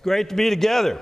great to be together.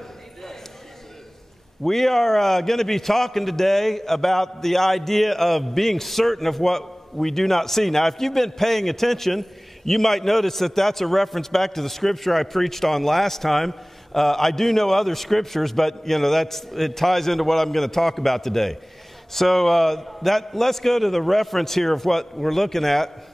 We are uh, going to be talking today about the idea of being certain of what we do not see. Now, if you've been paying attention, you might notice that that's a reference back to the scripture I preached on last time. Uh, I do know other scriptures, but you know that's it ties into what I'm going to talk about today. So uh, that let's go to the reference here of what we're looking at.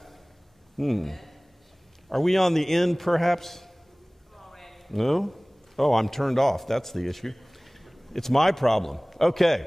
Hmm. Are we on the end, perhaps? No. Oh, I'm turned off. That's the issue. It's my problem. Okay.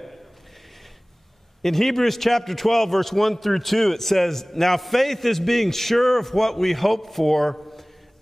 In Hebrews chapter 12, verse 1 through 2, it says, Now faith is being sure of what we hope for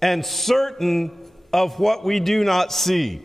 and certain of what we do not see.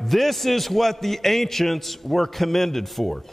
This is what the ancients were commended for.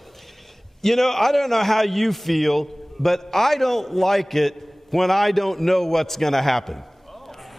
You know, I don't know how you feel, but I don't like it when I don't know what's going to happen.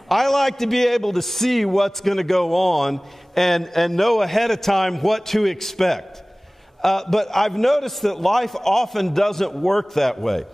I like to be able to see what's going to go on and, and know ahead of time what to expect. Uh, but I've noticed that life often doesn't work that way.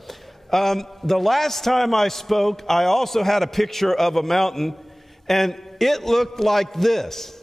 Um, the last time I spoke, I also had a picture of a mountain, and it looked like this.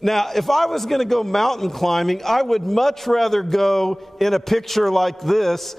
Now, if I was going to go mountain climbing, I would much rather go in a picture like this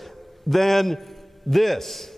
than this.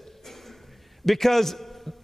Because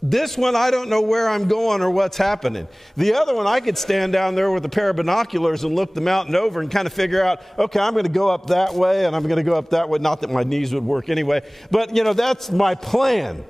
this one, I don't know where I'm going or what's happening. The other one, I could stand down there with a pair of binoculars and look the mountain over and kind of figure out, okay, I'm going to go up that way and I'm going to go up that way. Not that my knees would work anyway, but you know, that's my plan.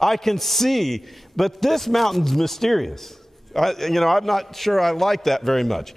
I can see, but this mountain's mysterious. I, you know, I'm not sure I like that very much.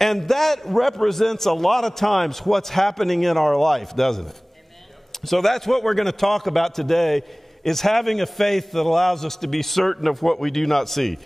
And that represents a lot of times what's happening in our life, doesn't it? Amen. So that's what we're going to talk about today is having a faith that allows us to be certain of what we do not see.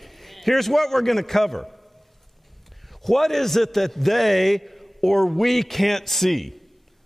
Here's what we're going to cover. What is it that they or we can't see?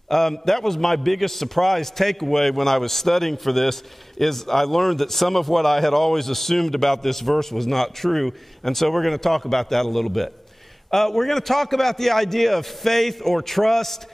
Um, that was my biggest surprise takeaway when I was studying for this is I learned that some of what I had always assumed about this verse was not true. And so we're going to talk about that a little bit. Uh, we're going to talk about the idea of faith or trust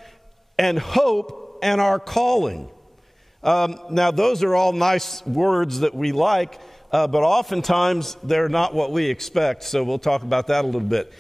and hope and our calling. Um, now, those are all nice words that we like, uh, but oftentimes they're not what we expect. So we'll talk about that a little bit.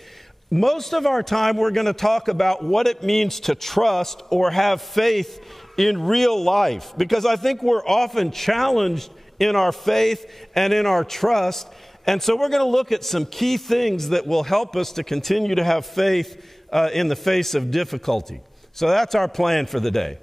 Most of our time, we're going to talk about what it means to trust or have faith in real life, because I think we're often challenged in our faith and in our trust. And so we're going to look at some key things that will help us to continue to have faith uh, in the face of difficulty. So that's our plan for the day.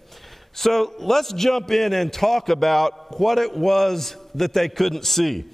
So let's jump in and talk about what it was that they couldn't see.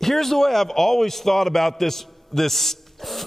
Here's the way I've always thought about this, this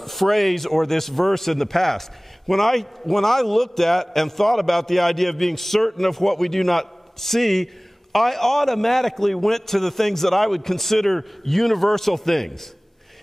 phrase or this verse in the past. When I, when I looked at and thought about the idea of being certain of what we do not see, I automatically went to the things that I would consider universal things.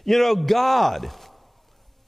You know, God.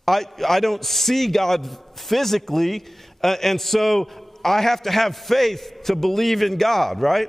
I, I don't see God physically, uh, and so I have to have faith to believe in God, right?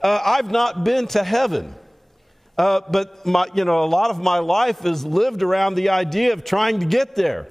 Uh, I've not been to heaven. Uh, but my, you know, a lot of my life is lived around the idea of trying to get there.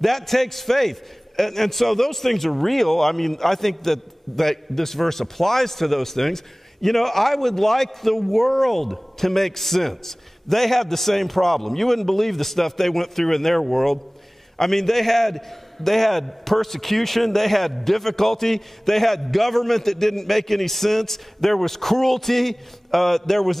That takes faith. And, and, so those things are real. I mean, I think that, that this verse applies to those things. You know, I would like the world to make sense. They had the same problem. You wouldn't believe the stuff they went through in their world. I mean, they had they had persecution, they had difficulty, they had government that didn't make any sense, there was cruelty, uh, there was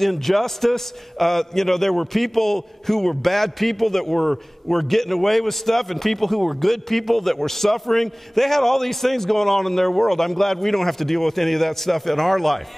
injustice. Uh, you know, there were people who were bad people that were, were getting away with stuff, and people who were good people that were suffering. They had all these things going on in their world. I'm glad we don't have to deal with any of that stuff in our life.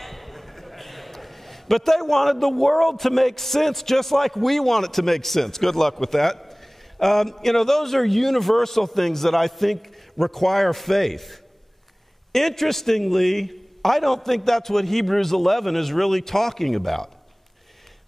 But they wanted the world to make sense just like we want it to make sense. Good luck with that. Um, you know, those are universal things that I think require faith. Interestingly, I don't think that's what Hebrews 11 is really talking about.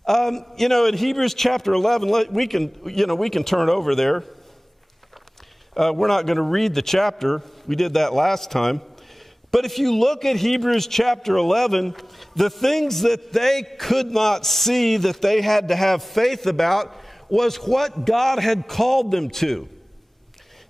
Um, you know, in Hebrews chapter 11, we can, you know, we can turn over there. Uh, we're not going to read the chapter. We did that last time. But if you look at Hebrews chapter 11, the things that they could not see that they had to have faith about was what God had called them to.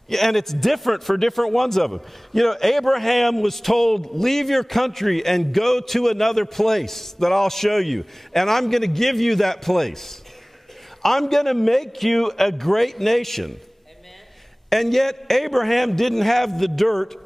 And it's different for different ones of them. You know, Abraham was told, Leave your country and go to another place that I'll show you. And I'm going to give you that place. I'm going to make you a great nation. And yet, Abraham didn't have the dirt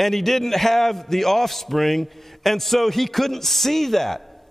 and he didn't have the offspring, and so he couldn't see that.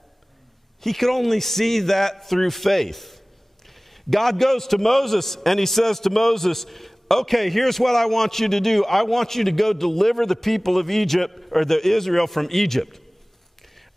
He could only see that through faith. God goes to Moses and he says to Moses, Okay, here's what I want you to do. I want you to go deliver the people of Egypt or the Israel from Egypt.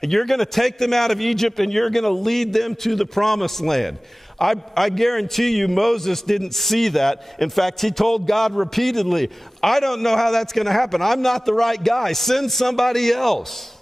You're going to take them out of Egypt and you're going to lead them to the promised land. I, I, guarantee you, Moses didn't see that. In fact, he told God repeatedly, I don't know how that's going to happen. I'm not the right guy. Send somebody else.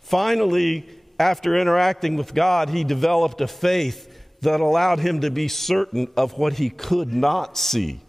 Finally, after interacting with God, he developed a faith that allowed him to be certain of what he could not see.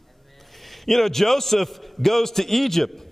You know, Joseph goes to Egypt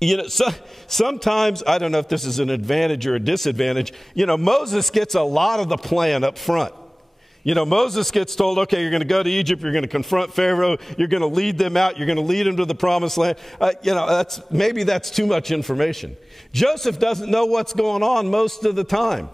you know, so, sometimes, I don't know if this is an advantage or a disadvantage, you know, Moses gets a lot of the plan up front. You know, Moses gets told, okay, you're going to go to Egypt, you're going to confront Pharaoh, you're going to lead them out, you're going to lead them to the promised land. Uh, you know, that's, maybe that's too much information. Joseph doesn't know what's going on most of the time.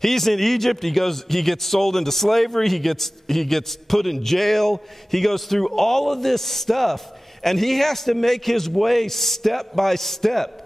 He's in Egypt, he, goes, he gets sold into slavery, he gets, he gets put in jail, he goes through all of this stuff. And he has to make his way step by step.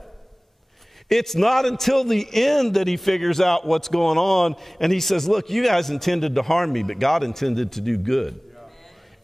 It's not until the end that he figures out what's going on and he says, Look, you guys intended to harm me, but God intended to do good.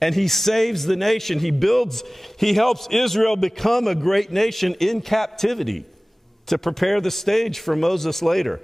And he saves the nation. He builds, he helps Israel become a great nation in captivity to prepare the stage for Moses later.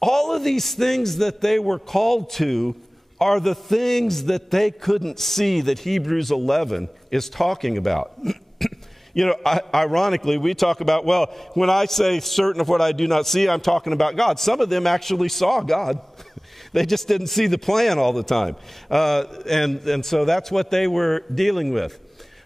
All of these things that they were called to are the things that they couldn't see that Hebrews 11 is talking about. you know, ironically, we talk about, well, when I say certain of what I do not see, I'm talking about God. Some of them actually saw God. they just didn't see the plan all the time. Uh, and, and so that's what they were dealing with.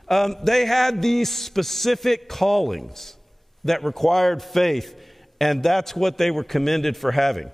Um, they had these specific callings that required faith, and that's what they were commended for having.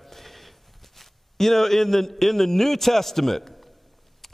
You know, in the, in the New Testament,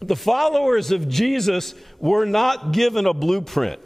the followers of Jesus were not given a blueprint.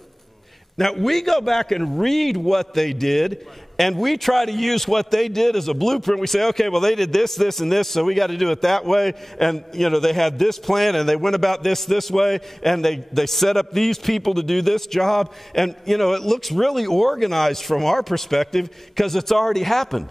Now, we go back and read what they did, and we try to use what they did as a blueprint. We say, okay, well, they did this, this, and this, so we got to do it that way. And, you know, they had this plan, and they went about this this way, and they, they set up these people to do this job. And, you know, it looks really organized from our perspective because it's already happened.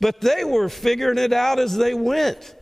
But they were figuring it out as they went.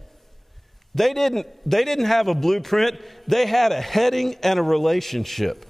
They didn't, they didn't have a blueprint, they had a heading and a relationship.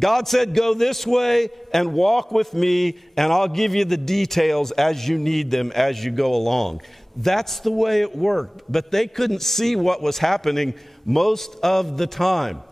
God said, Go this way and walk with me, and I'll give you the details as you need them as you go along. That's the way it worked. But they couldn't see what was happening most of the time.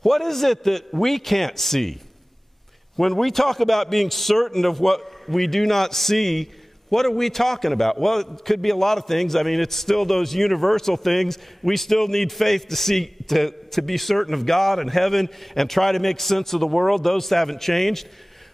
What is it that we can't see? When we talk about being certain of what we do not see, what are we talking about? Well, it could be a lot of things. I mean, it's still those universal things. We still need faith to see, to, to be certain of God and heaven and try to make sense of the world. Those haven't changed.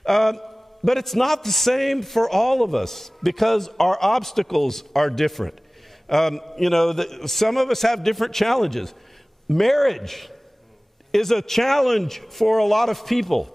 Um, but it's not the same for all of us because our obstacles are different. Um, you know, the, some of us have different challenges. Marriage is a challenge for a lot of people.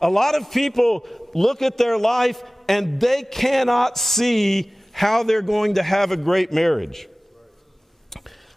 A lot of people look at their life and they cannot see how they're going to have a great marriage.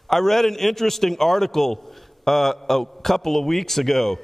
I read an interesting article uh, a couple of weeks ago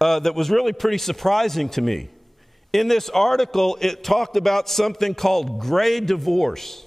uh, that was really pretty surprising to me. In this article, it talked about something called gray divorce.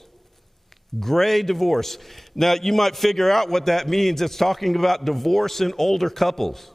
Gray divorce. Now, you might figure out what that means. It's talking about divorce in older couples.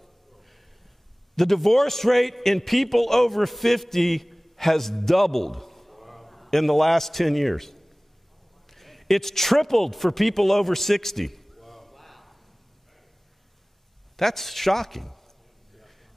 The divorce rate in people over 50 has doubled in the last 10 years. It's tripled for people over 60. That's shocking.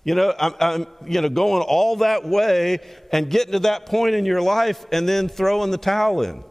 You know, I'm, I'm, you know, going all that way and getting to that point in your life and then throwing the towel in.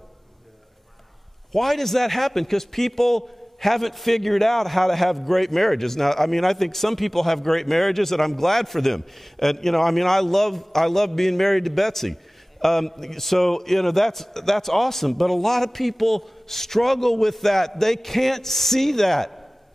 Why does that happen? Because people haven't figured out how to have great marriages. Now, I mean, I think some people have great marriages, and I'm glad for them. And you know, I mean, I love I love being married to Betsy. Um, so you know, that's that's awesome. But a lot of people struggle with that. They can't see that,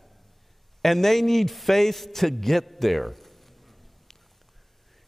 and they need faith to get there.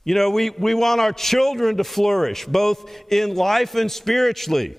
You know, we, we want our children to flourish, both in life and spiritually.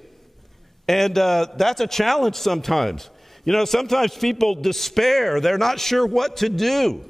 And uh, that's a challenge sometimes. You know, sometimes people despair, they're not sure what to do.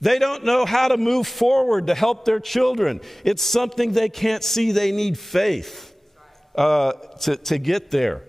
They don't know how to move forward to help their children. It's something they can't see. They need faith uh, to, to get there.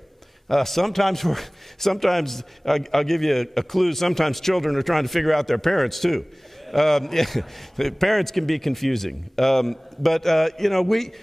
Uh, sometimes, sometimes uh, I'll give you a, a, clue. Sometimes children are trying to figure out their parents too. Um, yeah, parents can be confusing, um, but uh, you know we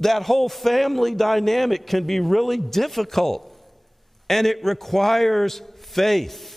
that whole family dynamic can be really difficult, and it requires faith.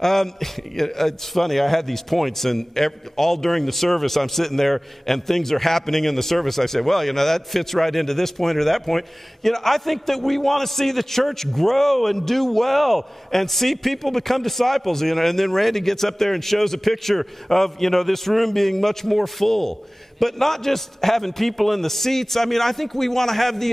Um, it's funny, I had these points, and every, all during the service, I'm sitting there and things are happening in the service. I say, well, you know, that fits right into this point or that point. You know, I think that we want to see the church grow and do well and see people become disciples. You know, and then Randy gets up there and shows a picture of, you know, this room being much more full. But not just having people in the seats. I mean, I think we want to have the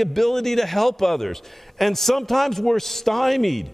ability to help others. And sometimes we're stymied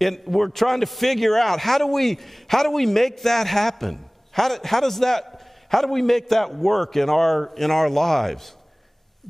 and we're trying to figure out how do we, how do we make that happen? How, do, how does that, how do we make that work in our, in our lives?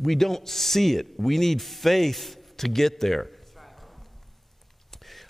We don't see it. We need faith to get there.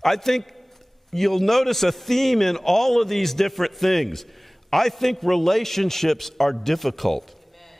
I think you'll notice a theme in all of these different things. I think relationships are difficult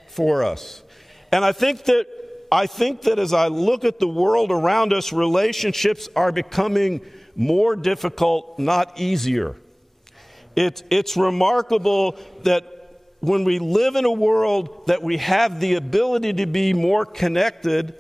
for us. And I think that I think that as I look at the world around us, relationships are becoming more difficult, not easier. It's, it's remarkable that when we live in a world that we have the ability to be more connected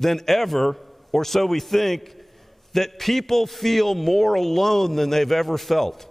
than ever, or so we think, that people feel more alone than they've ever felt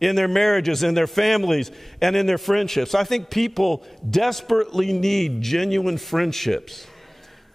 in their marriages, in their families, and in their friendships. I think people desperately need genuine friendships.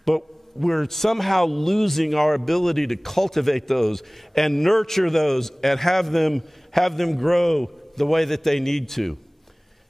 But we're somehow losing our ability to cultivate those and nurture those and have them, have them grow the way that they need to.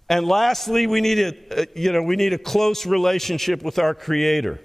And lastly, we need a, you know, we need a close relationship with our Creator.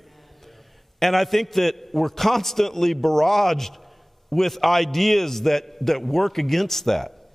And I think that we're constantly barraged with ideas that, that work against that.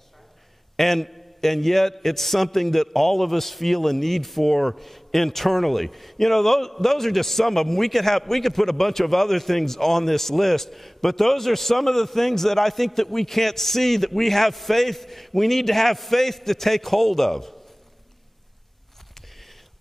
And and yet it's something that all of us feel a need for internally. You know, those, those are just some of them. We could, have, we could put a bunch of other things on this list, but those are some of the things that I think that we can't see, that we have faith, we need to have faith to take hold of.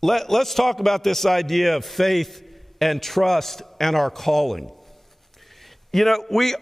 Let, let's talk about this idea of faith and trust and our calling. You know, we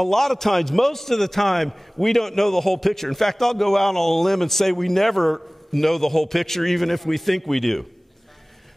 a lot of times, most of the time, we don't know the whole picture. In fact, I'll go out on a limb and say we never know the whole picture, even if we think we do.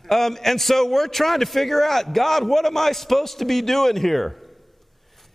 Um, and so we're trying to figure out God, what am I supposed to be doing here?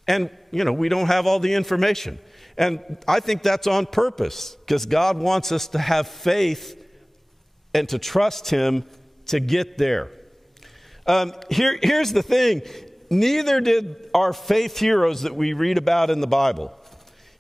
And, you know, we don't have all the information. And I think that's on purpose because God wants us to have faith and to trust Him to get there. Um, here, here's the thing neither did our faith heroes that we read about in the Bible.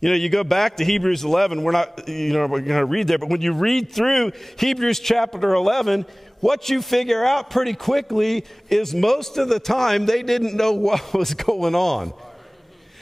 You know, you go back to Hebrews 11, we're not, you know, we're going to read there, but when you read through Hebrews chapter 11, what you figure out pretty quickly is most of the time they didn't know what was going on.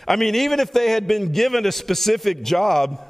I mean, even if they had been given a specific job,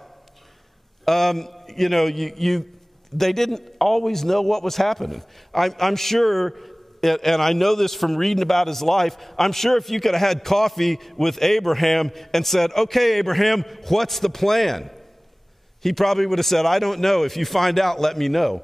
um, you know, you, you, they didn't always know what was happening. I'm, I'm sure and I know this from reading about his life, I'm sure if you could have had coffee with Abraham and said, Okay, Abraham, what's the plan? He probably would have said, I don't know. If you find out, let me know.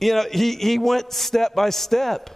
You know, he, he went step by step.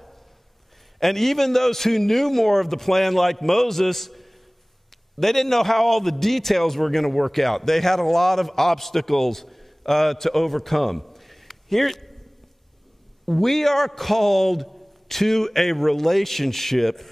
And even those who knew more of the plan, like Moses, they didn't know how all the details were going to work out. They had a lot of obstacles uh, to overcome. Here, we are called to a relationship,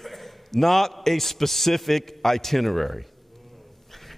not a specific itinerary.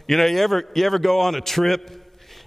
You know, you ever, you ever go on a trip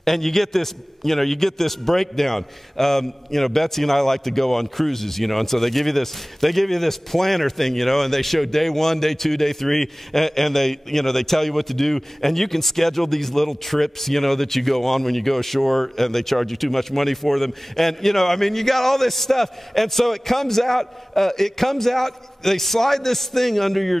and you get this, you know, you get this breakdown. Um, you know, Betsy and I like to go on cruises, you know, and so they give you this, they give you this planner thing, you know, and they show day one, day two, day three, and, and they, you know, they tell you what to do, and you can schedule these little trips, you know, that you go on when you go ashore, and they charge you too much money for them, and you know, I mean, you got all this stuff, and so it comes out, uh, it comes out, they slide this thing under your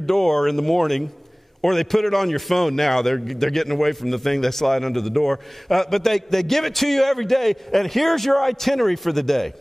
door in the morning or they put it on your phone now. They're, they're getting away from the thing they slide under the door. Uh, but they, they give it to you every day, and here's your itinerary for the day.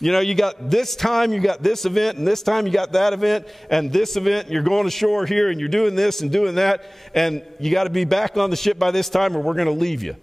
You know, you got this time, you got this event, and this time you got that event, and this event, and you're going ashore here, and you're doing this and doing that, and you got to be back on the ship by this time, or we're going to leave you.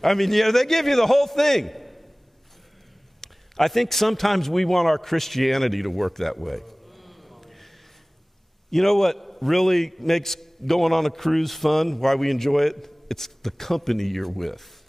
I mean, you know, they give you the whole thing. I think sometimes we want our Christianity to work that way. You know what really makes going on a cruise fun, why we enjoy it? It's the company you're with.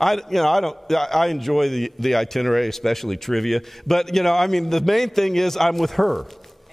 I, you know, I don't, I enjoy the, the itinerary, especially trivia. But, you know, I mean, the main thing is I'm with her.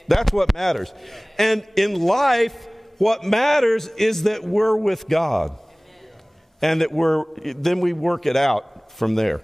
That's what matters. And in life, what matters is that we're with God. And that we're, then we work it out from there.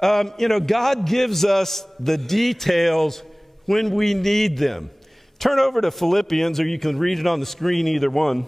Um, you know, God gives us the details when we need them. Turn over to Philippians, or you can read it on the screen, either one.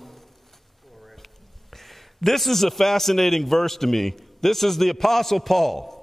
This is a fascinating verse to me. This is the Apostle Paul.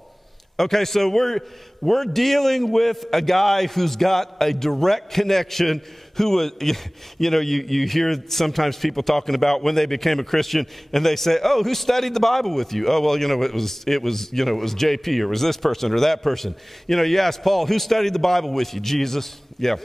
Okay, so we're, we're dealing with a guy who's got a direct connection who, you know, you, you hear sometimes people talking about when they became a Christian and they say, oh, who studied the Bible with you? Oh, well, you know, it was, it was, you know, it was JP or it was this person or that person. You know, you ask Paul, who studied the Bible with you? Jesus. Yeah.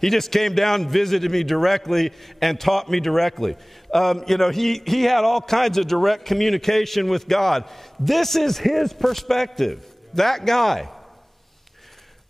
He just came down visited me directly and taught me directly. Um, you know, he, he had all kinds of direct communication with God. This is his perspective, that guy.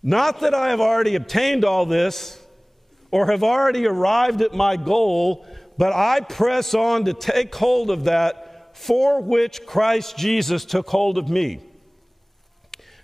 Not that I have already obtained all this or have already arrived at my goal, but I press on to take hold of that for which Christ Jesus took hold of me.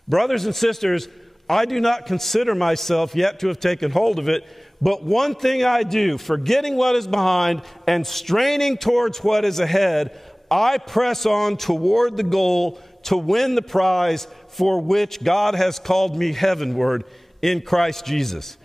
Brothers and sisters, I do not consider myself yet to have taken hold of it, but one thing I do, forgetting what is behind and straining towards what is ahead, I press on toward the goal to win the prize for which God has called me heavenward in Christ Jesus.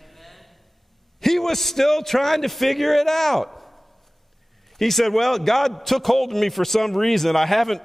He was still trying to figure it out. He said, Well, God took hold of me for some reason. I haven't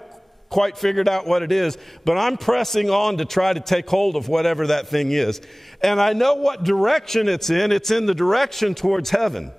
quite figured out what it is, but I'm pressing on to try to take hold of whatever that thing is. And I know what direction it's in. It's in the direction towards heaven.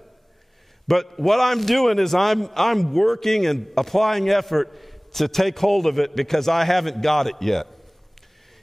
But what I'm doing is I'm, I'm working and applying effort to take hold of it because I haven't got it yet.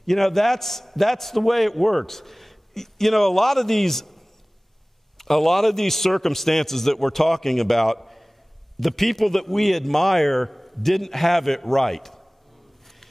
You know, that's, that's the way it works. You know, a lot of these, a lot of these circumstances that we're talking about, the people that we admire didn't have it right.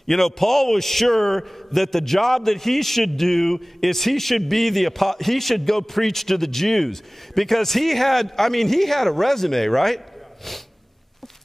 You know, Paul was sure that the job that he should do is he should be the he should go preach to the Jews because he had I mean he had a resume, right?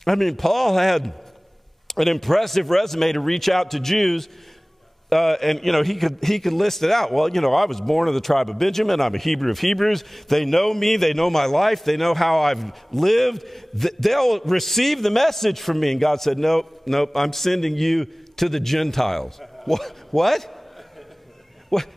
I mean Paul had an impressive resume to reach out to Jews uh, and you know he could he could list it out. Well, you know, I was born of the tribe of Benjamin. I'm a Hebrew of Hebrews. They know me. They know my life. They know how I've lived. They'll receive the message from me. And God said, "Nope, nope. I'm sending you to the Gentiles. What? what?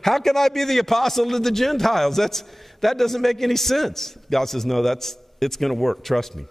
How can I be the apostle to the Gentiles? That's, that doesn't make any sense. God says, No, that's, it's going to work. Trust me.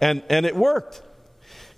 And, and it worked.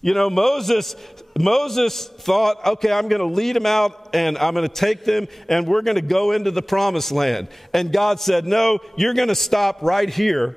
You know, Moses, Moses thought, okay, I'm going to lead them out and I'm going to take them and we're going to go into the promised land. And God said, no, you're going to stop right here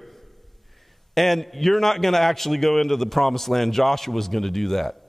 and you're not going to actually go into the promised land. Joshua's going to do that.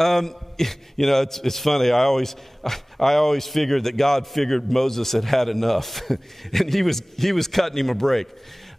Um, you know, it's, it's funny. I always, I always figured that God figured Moses had had enough, and he was, he was cutting him a break.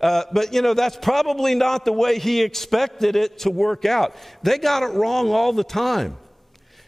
Uh, but you know, that's probably not the way he expected it to work out. They got it wrong all the time.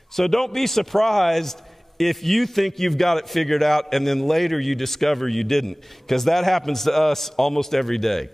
So don't be surprised if you think you've got it figured out and then later you discover you didn't, because that happens to us almost every day.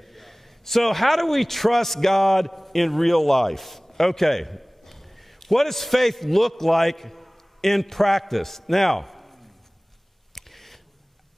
So, how do we trust God in real life? Okay, what does faith look like in practice? Now,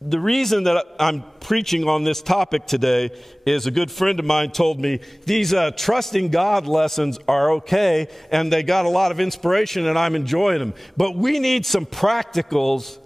the reason that I'm preaching on this topic today is a good friend of mine told me these uh, trusting God lessons are okay and they got a lot of inspiration and I'm enjoying them. But we need some practicals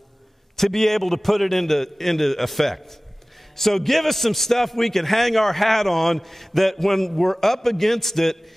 to be able to put it into, into effect. So give us some stuff we can hang our hat on that when we're up against it,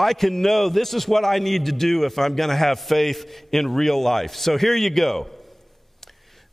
I can know this is what I need to do if I'm going to have faith in real life. So here you go.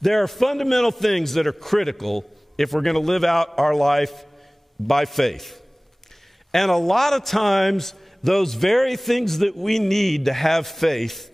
There are fundamental things that are critical if we're going to live out our life by faith. And a lot of times, those very things that we need to have faith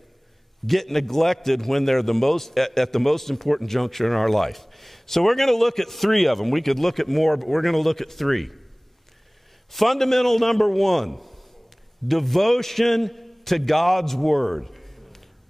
get neglected when they're the most, at, the most important juncture in our life. So we're going to look at three of them. We could look at more, but we're going to look at three. Fundamental number one devotion to God's Word.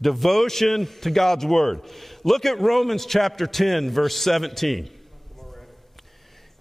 Devotion to God's Word. Look at Romans chapter 10, verse 17.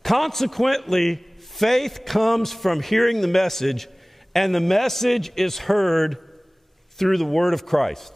Consequently, faith comes from hearing the message, and the message is heard through the Word of Christ.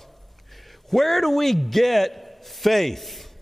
Where do we get faith?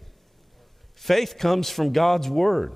Faith comes from God's Word.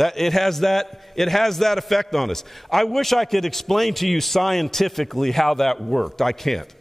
That it has that it has that effect on us. I wish I could explain to you scientifically how that worked. I can't.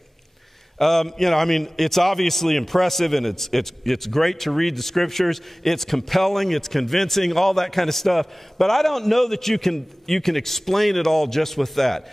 Um, you know, I mean, it's obviously impressive and it's, it's, it's great to read the scriptures. It's compelling, it's convincing, all that kind of stuff. But I don't know that you can, you can explain it all just with that.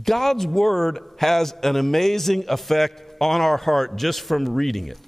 God's word has an amazing effect on our heart just from reading it.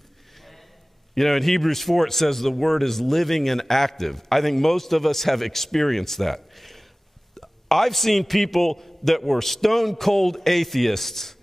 You know, in Hebrews 4, it says the word is living and active. I think most of us have experienced that. I've seen people that were stone cold atheists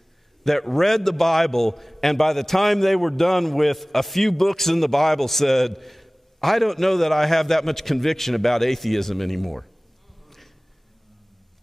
that read the Bible, and by the time they were done with a few books in the Bible, said, I don't know that I have that much conviction about atheism anymore.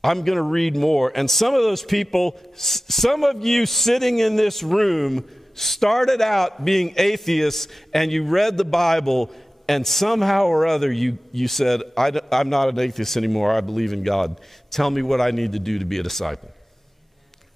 I'm going to read more. And some of those people, some of you sitting in this room, started out being atheists and you read the Bible, and somehow or other you, you said, I, am not an atheist anymore. I believe in God. Tell me what I need to do to be a disciple.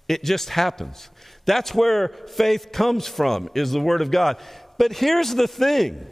It just happens. That's where faith comes from, is the Word of God. But here's the thing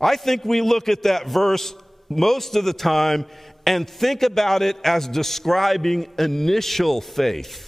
I think we look at that verse most of the time and think about it as describing initial faith.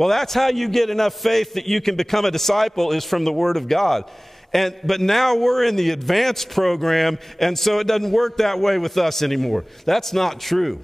Well, that's how you get enough faith that you can become a disciple, is from the Word of God. And, but now we're in the advanced program, and so it doesn't work that way with us anymore. That's not true.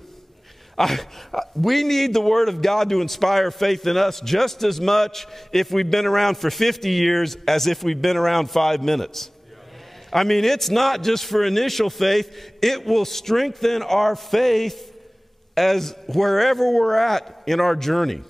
I, we need the Word of God to inspire faith in us just as much if we've been around for 50 years as if we've been around five minutes. I mean, it's not just for initial faith, it will strengthen our faith as wherever we're at in our journey.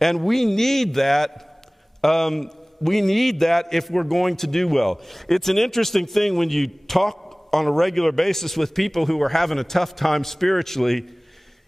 And we need that. Um, we need that if we're going to do well. It's an interesting thing when you talk on a regular basis with people who are having a tough time spiritually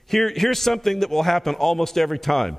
here, here's something that will happen almost every time.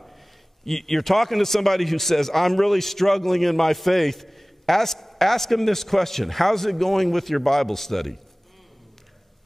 You're talking to somebody who says, I'm really struggling in my faith. Ask, ask them this question How's it going with your Bible study?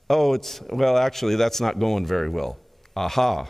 Oh, it's, well, actually, that's not going very well. Aha.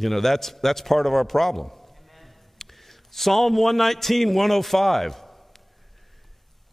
You know, that's, that's part of our problem. Amen. Psalm 119, 105.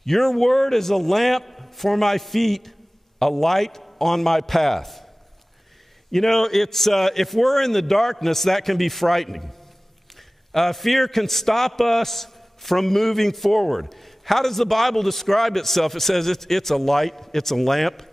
Your word is a lamp for my feet, a light on my path. You know, it's, uh, if we're in the darkness, that can be frightening. Uh, fear can stop us from moving forward. How does the Bible describe itself? It says it's, it's a light, it's a lamp.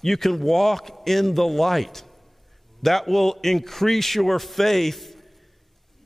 You can walk in the light. That will increase your faith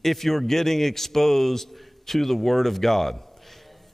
if you're getting exposed to the Word of God.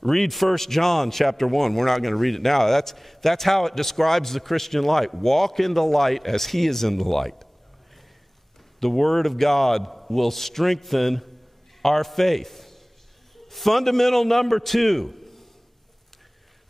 Read 1 John chapter 1. We're not going to read it now. That's, that's how it describes the Christian light. Walk in the light as He is in the light. The Word of God will strengthen our faith. Fundamental number two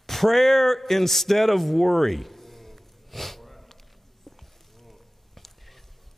prayer instead of worry.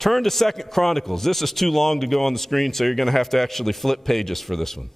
Turn to Second Chronicles. This is too long to go on the screen, so you're going to have to actually flip pages for this one.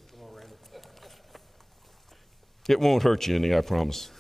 It won't hurt you any, I promise.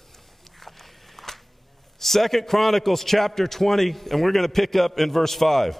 Second Chronicles chapter 20, and we're going to pick up in verse 5.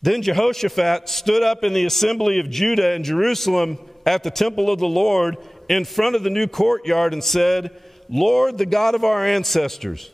Then Jehoshaphat stood up in the assembly of Judah and Jerusalem at the temple of the Lord in front of the new courtyard and said, Lord, the God of our ancestors,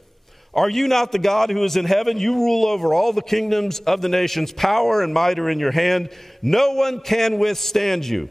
are you not the God who is in heaven? You rule over all the kingdoms of the nations. Power and might are in your hand. No one can withstand you.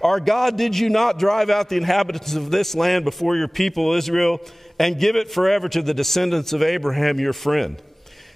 Our God, did you not drive out the inhabitants of this land before your people Israel and give it forever to the descendants of Abraham, your friend?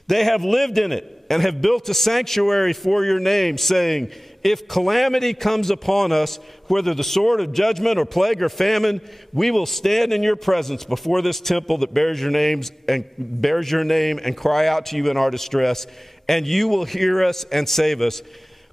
They have lived in it and have built a sanctuary for your name, saying, If calamity comes upon us, whether the sword of judgment or plague or famine, we will stand in your presence before this temple that bears your names and bears your name and cry out to you in our distress, and you will hear us and save us.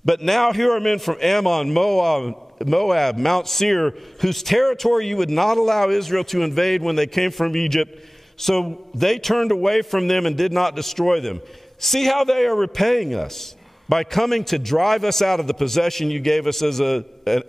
But now here are men from Ammon, Moab, Moab, Mount Seir, whose territory you would not allow Israel to invade when they came from Egypt. So they turned away from them and did not destroy them. See how they are repaying us by coming to drive us out of the possession you gave us as, a,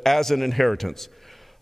as an inheritance.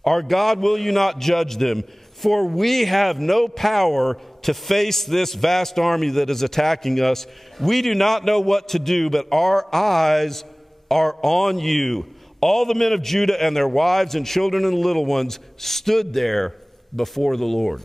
Our God, will you not judge them? For we have no power to face this vast army that is attacking us. We do not know what to do, but our eyes are on you. All the men of Judah and their wives and children and little ones stood there before the Lord.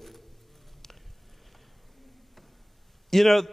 You know,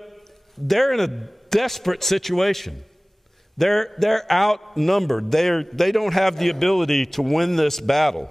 they're in a desperate situation. They're, they're outnumbered. They're, they don't have the ability to win this battle.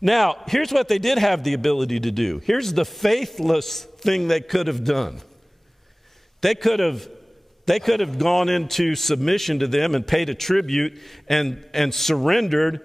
Now, here's what they did have the ability to do. Here's the faithless thing they could have done. They could have they could have gone into submission to them and paid a tribute and, and surrendered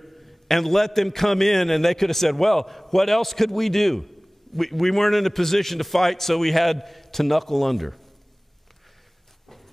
and let them come in, and they could have said, Well, what else could we do? We, we weren't in a position to fight, so we had to knuckle under.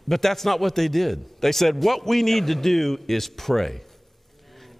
But that's not what they did. They said, What we need to do is pray.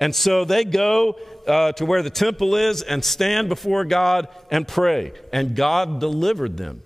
And so they go uh, to where the temple is and stand before God and pray. And God delivered them.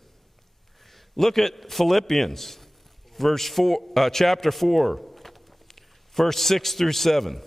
Look at Philippians verse 4, uh, chapter 4, verse 6 through 7.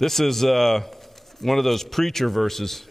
This is uh, one of those preacher verses.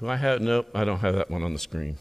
Do I have? Nope, I don't have that one on the screen.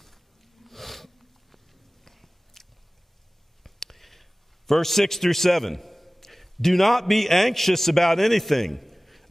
Verse 6 through 7. Do not be anxious about anything,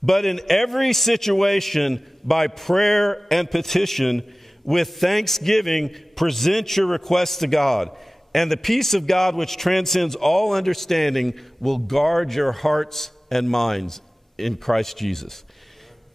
but in every situation, by prayer and petition, with thanksgiving, present your requests to God. And the peace of God, which transcends all understanding, will guard your hearts and minds in Christ Jesus.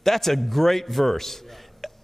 That's a great verse.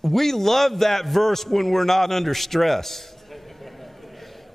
We love that verse when we're not under stress.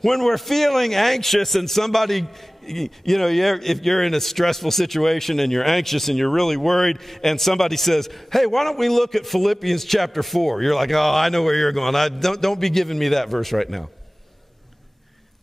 When we're feeling anxious and somebody you know, if you're in a stressful situation and you're anxious and you're really worried, and somebody says, Hey, why don't we look at Philippians chapter 4? You're like, Oh, I know where you're going. I, don't, don't be giving me that verse right now.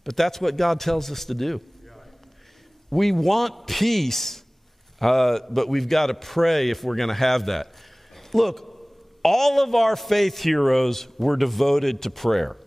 But that's what God tells us to do. We want peace, uh, but we've got to pray if we're going to have that. Look, all of our faith heroes were devoted to prayer.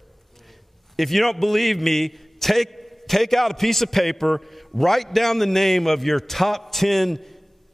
If you don't believe me, take take out a piece of paper, write down the name of your top 10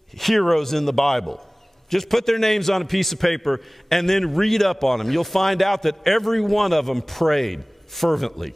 heroes in the Bible. Just put their names on a piece of paper and then read up on them. You'll find out that every one of them prayed fervently.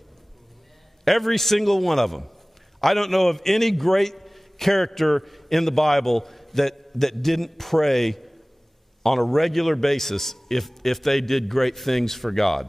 Every single one of them. I don't know of any great character in the Bible that, that didn't pray on a regular basis if, if they did great things for God.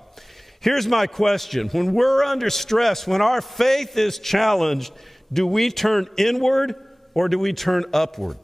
Here's my question When we're under stress, when our faith is challenged, do we turn inward or do we turn upward?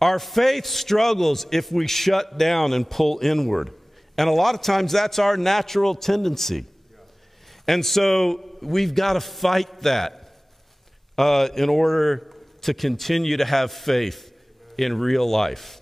Our faith struggles if we shut down and pull inward. And a lot of times that's our natural tendency. And so we've got to fight that uh, in order to continue to have faith in real life.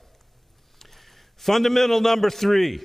Fundamental number three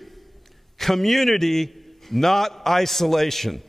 community, not isolation.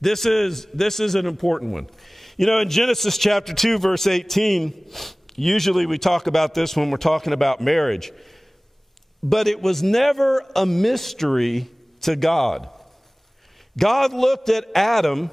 This is, this is an important one. You know, in Genesis chapter 2, verse 18, usually we talk about this when we're talking about marriage, but it was never a mystery to God. God looked at Adam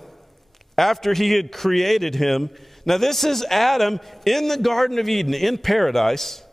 after he had created him. Now, this is Adam in the Garden of Eden, in paradise,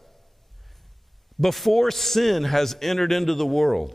before sin has entered into the world.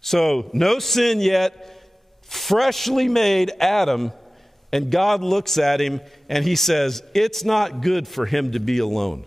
So, no sin yet, freshly made Adam, and God looks at him and he says, It's not good for him to be alone.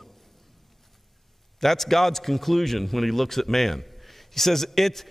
That's God's conclusion when he looks at man. He says, It's,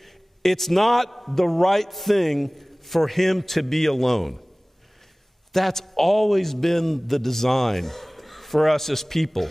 it's not the right thing for him to be alone. That's always been the design for us as people.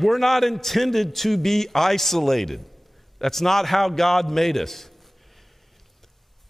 We're not intended to be isolated. That's not how God made us.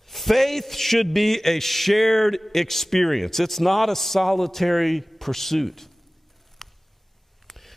Faith should be a shared experience, it's not a solitary pursuit.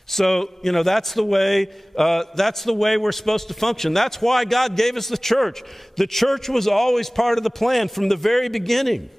So, you know, that's the way, uh, that's the way we're supposed to function. That's why God gave us the church. The church was always part of the plan from the very beginning.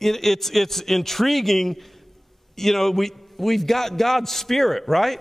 It, it's, it's intriguing. You know, we, we've got God's Spirit, right?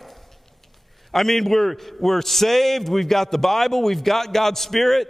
I mean, we're, we're saved, we've got the Bible, we've got God's Spirit.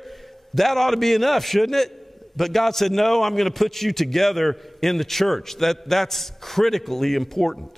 That ought to be enough, shouldn't it? But God said, No, I'm going to put you together in the church. That, that's critically important.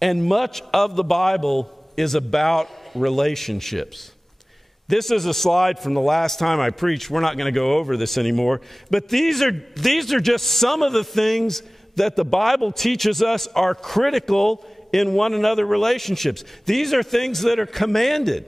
And much of the Bible is about relationships. This is a slide from the last time I preached. We're not going to go over this anymore. But these are, these are just some of the things that the Bible teaches us are critical in one another relationships. These are things that are commanded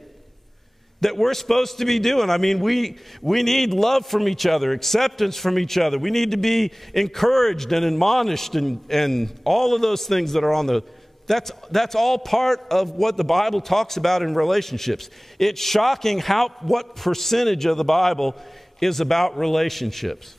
that we're supposed to be doing. I mean, we, we need love from each other, acceptance from each other. We need to be encouraged and admonished and, and all of those things that are on the that's, that's all part of what the Bible talks about in relationships. It's shocking how, what percentage of the Bible is about relationships.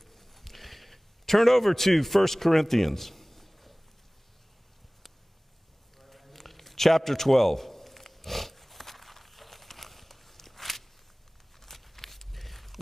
Turn over to 1 Corinthians chapter 12.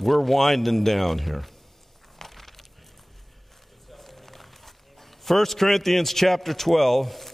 We're winding down here. 1 Corinthians chapter 12.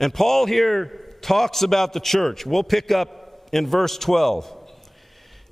And Paul here talks about the church. We'll pick up in verse 12.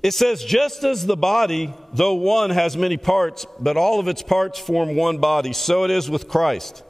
It says, Just as the body, though one, has many parts, but all of its parts form one body, so it is with Christ.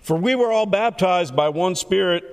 For we were all baptized by one Spirit,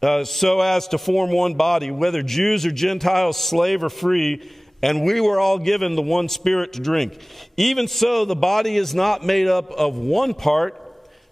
uh, so as to form one body, whether Jews or Gentiles, slave or free, and we were all given the one Spirit to drink. Even so, the body is not made up of one part,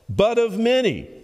but of many.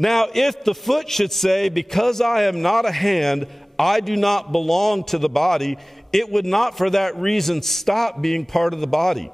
Now, if the foot should say, Because I am not a hand, I do not belong to the body, it would not for that reason stop being part of the body.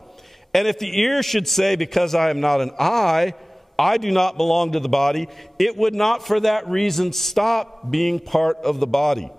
And if the ear should say, Because I am not an eye, I do not belong to the body, it would not for that reason stop being part of the body.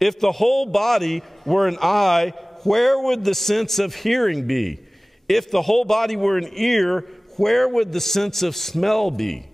If the whole body were an eye, where would the sense of hearing be? If the whole body were an ear, where would the sense of smell be?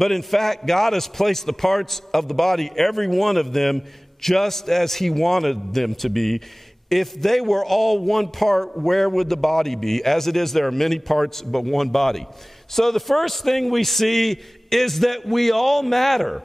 But in fact, God has placed the parts of the body, every one of them, just as He wanted them to be. If they were all one part, where would the body be? As it is, there are many parts, but one body. So the first thing we see is that we all matter.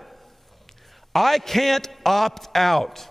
I can't opt out.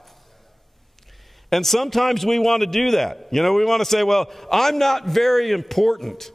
And sometimes we want to do that. You know, we want to say, well, I'm not very important.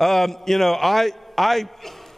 Um, you know, I, I,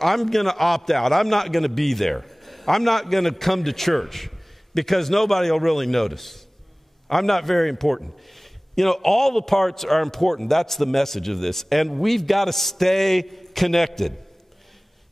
I'm going to opt out. I'm not going to be there. I'm not going to come to church because nobody will really notice. I'm not very important. You know, all the parts are important. That's the message of this. And we've got to stay connected.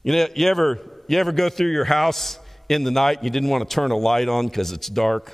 You know, you ever, you ever go through your house in the night, you didn't want to turn a light on because it's dark?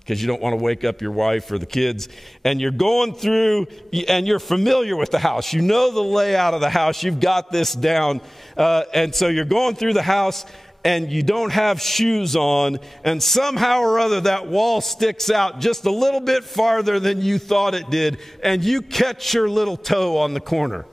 Because you don't want to wake up your wife or the kids. And you're going through and you're familiar with the house. You know the layout of the house. You've got this down. Uh, and so you're going through the house and you don't have shoes on. And somehow or other that wall sticks out just a little bit farther than you thought it did. And you catch your little toe on the corner.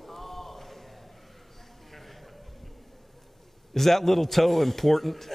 Is that little toe important?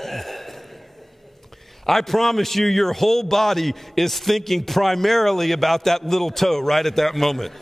I promise you, your whole body is thinking primarily about that little toe right at that moment.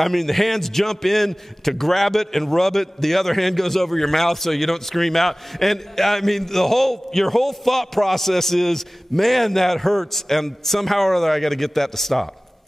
I mean, the hands jump in to grab it and rub it. The other hand goes over your mouth so you don't scream out. And I mean, the whole, your whole thought process is, man, that hurts. And somehow or other, I got to get that to stop.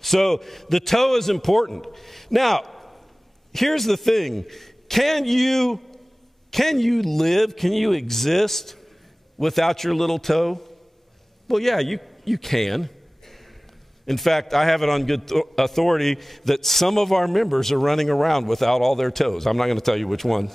So the toe is important. Now, here's the thing. Can you can you live, can you exist without your little toe? Well, yeah, you, you can. In fact, I have it on good th- authority that some of our members are running around without all their toes. I'm not going to tell you which one.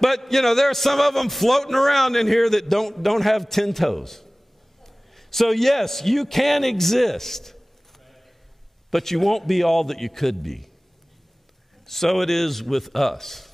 But, you know, there are some of them floating around in here that don't, don't have 10 toes. So, yes, you can exist, but you won't be all that you could be. So it is with us.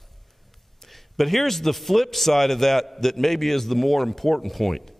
But here's the flip side of that, that maybe is the more important point.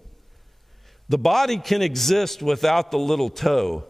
The body can exist without the little toe,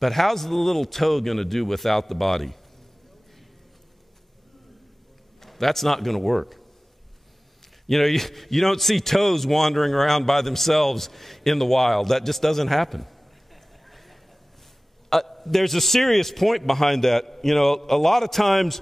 but how's the little toe going to do without the body? That's not going to work. You know, you, you don't see toes wandering around by themselves in the wild. That just doesn't happen. Uh, there's a serious point behind that. You know, a lot of times,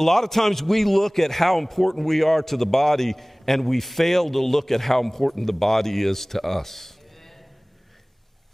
a lot of times we look at how important we are to the body and we fail to look at how important the body is to us.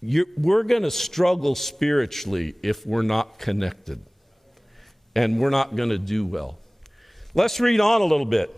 You're, we're going to struggle spiritually if we're not connected, and we're not going to do well. Let's read on a little bit.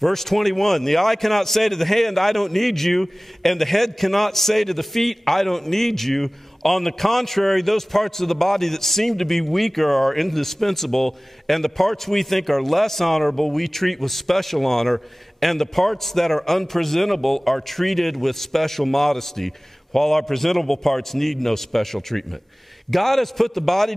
Verse 21 The eye cannot say to the hand, I don't need you, and the head cannot say to the feet, I don't need you. On the contrary, those parts of the body that seem to be weaker are indispensable, and the parts we think are less honorable we treat with special honor, and the parts that are unpresentable are treated with special modesty, while our presentable parts need no special treatment. God has put the body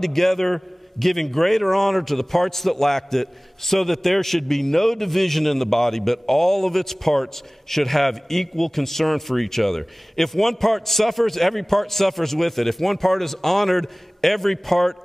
together giving greater honor to the parts that lacked it, so that there should be no division in the body, but all of its parts should have equal concern for each other. If one part suffers, every part suffers with it. If one part is honored, every part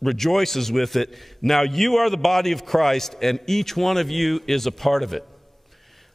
rejoices with it. Now you are the body of Christ, and each one of you is a part of it.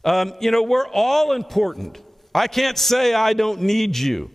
Um, you know, we're all important. I can't say I don't need you,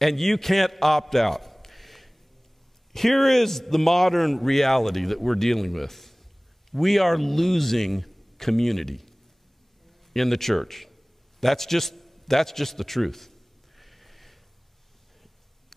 and you can't opt out. Here is the modern reality that we're dealing with we are losing community in the church. That's just, that's just the truth.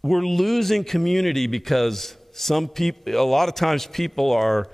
We're losing community because some people, a lot of times people are,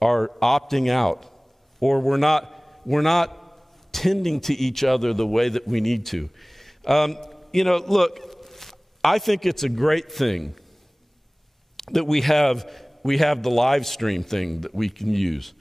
are opting out, or we're not, we're not tending to each other the way that we need to. Um, you know, look, I think it's a great thing that we have, we have the live stream thing that we can use.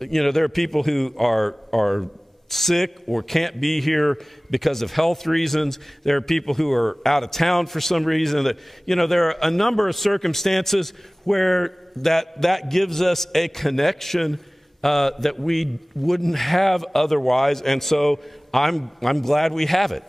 You know, there are people who are, are sick or can't be here because of health reasons. There are people who are out of town for some reason. That, you know, there are a number of circumstances where that, that gives us a connection uh, that we wouldn't have otherwise. And so I'm, I'm glad we have it.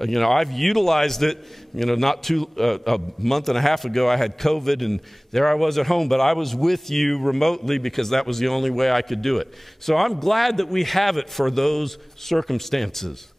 You know, I've utilized it. You know, not too uh, a month and a half ago, I had COVID, and there I was at home. But I was with you remotely because that was the only way I could do it. So I'm glad that we have it for those circumstances.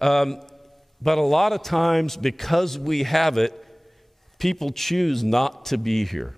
Um, but a lot of times, because we have it, people choose not to be here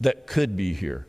that could be here.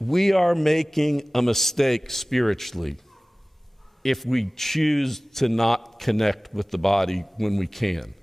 We are making a mistake spiritually if we choose to not connect with the body when we can.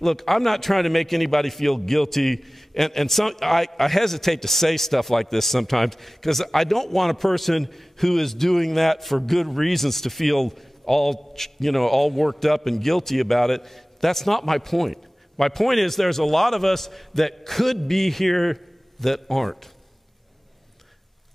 Look, I'm not trying to make anybody feel guilty, and, and some, I, I hesitate to say stuff like this sometimes because I don't want a person who is doing that for good reasons to feel all, you know, all worked up and guilty about it. That's not my point. My point is there's a lot of us that could be here that aren't.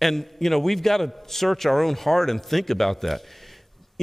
And, you know, we've got to search our own heart and think about that.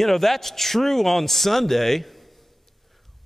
You know, that's true on Sunday.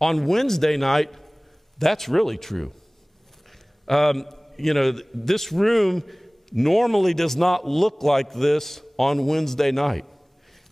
On Wednesday night, that's really true. Um, you know, this room normally does not look like this on Wednesday night.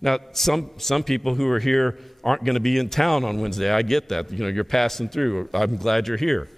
Now, some, some people who are here aren't going to be in town on Wednesday. I get that. You know, you're passing through. I'm glad you're here.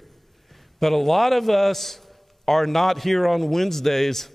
But a lot of us are not here on Wednesdays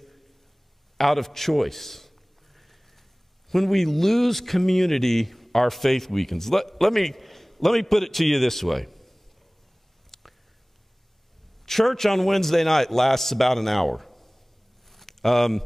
out of choice. When we lose community, our faith weakens. Let, let, me, let me put it to you this way Church on Wednesday night lasts about an hour. Um,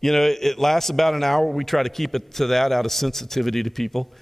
you know, it lasts about an hour. We try to keep it to that out of sensitivity to people.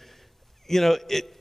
You know, it,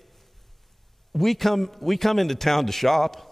we, come, we come into town to shop.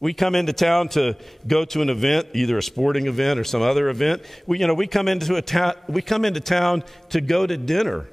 We come into town to go to an event, either a sporting event or some other event. We, you know, we come into a ta- we come into town to go to dinner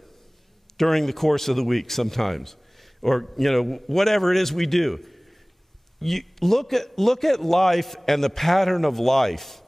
during the course of the week sometimes, or you know, whatever it is we do. You look at look at life and the pattern of life.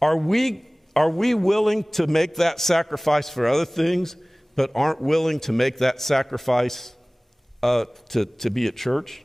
Are we are we willing to make that sacrifice for other things, but aren't willing to make that sacrifice uh, to to be at church?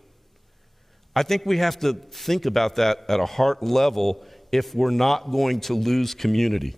I think we have to think about that at a heart level if we're not going to lose community.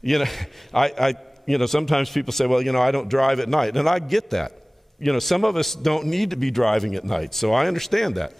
You know, I, I, you know, sometimes people say, well, you know, I don't drive at night. And I get that. You know, some of us don't need to be driving at night, so I understand that.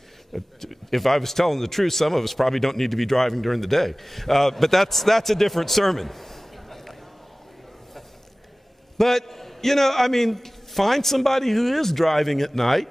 If I was telling the truth, some of us probably don't need to be driving during the day. Uh, but that's, that's a different sermon. But, you know, I mean, find somebody who is driving at night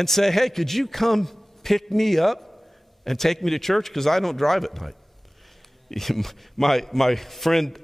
and say, hey, could you come pick me up and take me to church? Because I don't drive at night. my, my friend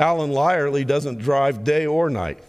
Alan Lyerly doesn't drive day or night.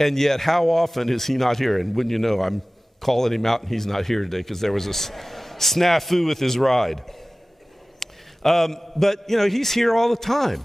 And yet, how often is he not here? And wouldn't you know, I'm calling him out and he's not here today because there was a snafu with his ride. Um, but, you know, he's here all the time.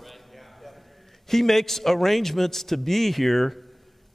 He makes arrangements to be here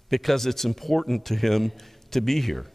because it's important to him to be here.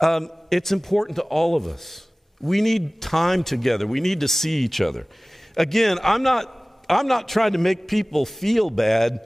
Um, it's important to all of us. We need time together. We need to see each other. Again, I'm not, I'm not trying to make people feel bad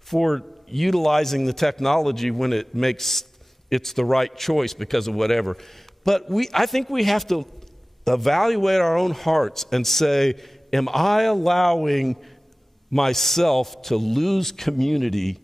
for utilizing the technology when it makes it's the right choice because of whatever. But we, I think we have to evaluate our own hearts and say, Am I allowing myself to lose community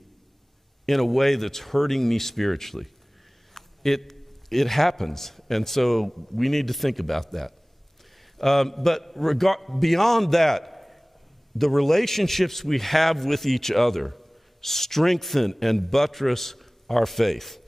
in a way that's hurting me spiritually? It, it happens. And so we need to think about that. Um, but regard, beyond that, the relationships we have with each other strengthen and buttress our faith.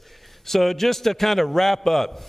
So, just to kind of wrap up,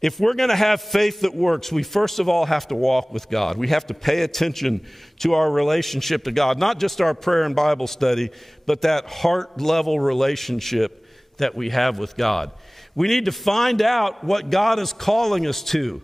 if we're going to have faith that works, we first of all have to walk with God. We have to pay attention to our relationship to God, not just our prayer and Bible study, but that heart level relationship that we have with God. We need to find out what God is calling us to,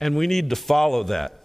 and we need to follow that.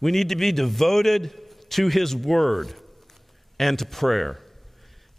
We need to be devoted to His Word and to prayer.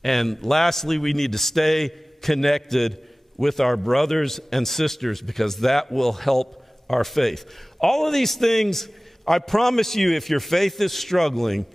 And lastly, we need to stay connected with our brothers and sisters because that will help our faith. All of these things, I promise you, if your faith is struggling,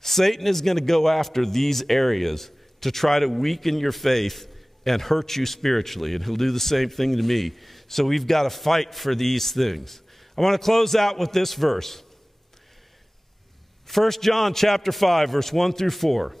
Satan is going to go after these areas to try to weaken your faith and hurt you spiritually. And he'll do the same thing to me. So we've got to fight for these things. I want to close out with this verse. 1 John chapter 5 verse 1 through 4.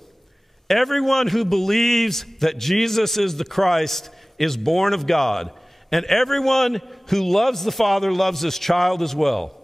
Everyone who believes that Jesus is the Christ is born of God, and everyone who loves the Father loves his child as well.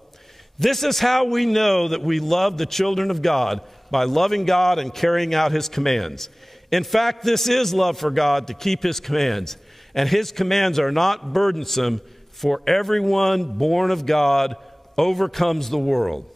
This is how we know that we love the children of God by loving God and carrying out his commands. In fact, this is love for God to keep his commands, and his commands are not burdensome, for everyone born of God overcomes the world.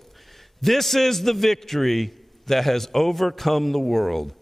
This is the victory that has overcome the world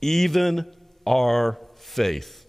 even our faith.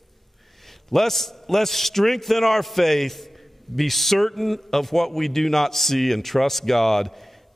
Let's, let's strengthen our faith, be certain of what we do not see, and trust God,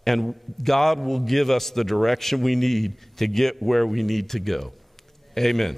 and God will give us the direction we need to get where we need to go. Amen.